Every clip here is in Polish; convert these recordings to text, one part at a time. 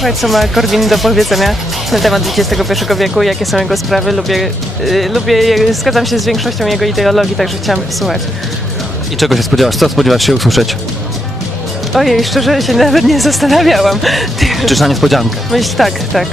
posłuchać, co ma Korwin do powiedzenia na temat XXI wieku, jakie są jego sprawy. Lubię, y, lubię je- zgadzam się z większością jego ideologii, także chciałam posłuchać. I czego się spodziewasz? Co spodziewasz się usłyszeć? Ojej, szczerze się nawet nie zastanawiałam. Czyż na niespodziankę? Myśl tak, tak.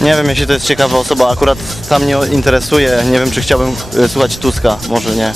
Nie wiem, jeśli to jest ciekawa osoba, akurat tam mnie interesuje. Nie wiem, czy chciałbym e, słuchać Tuska, może nie.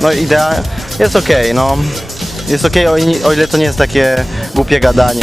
No idea jest okej, no. Jest okej, o, ile to nie jest takie głupie gadanie.